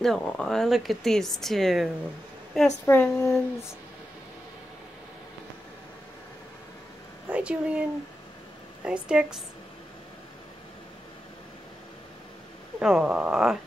No, I look at these two. Best friends. Hi, Julian. Hi, Styx. Aww.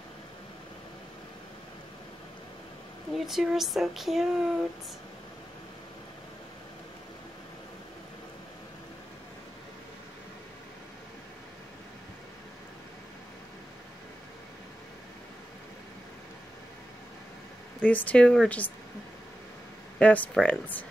You two are so cute. These two are just best friends.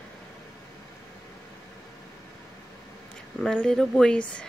My little boys.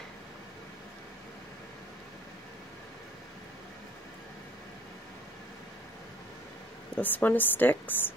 This one is Styx.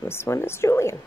This one is Julian.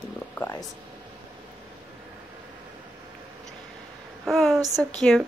the little guys. Oh, so cute.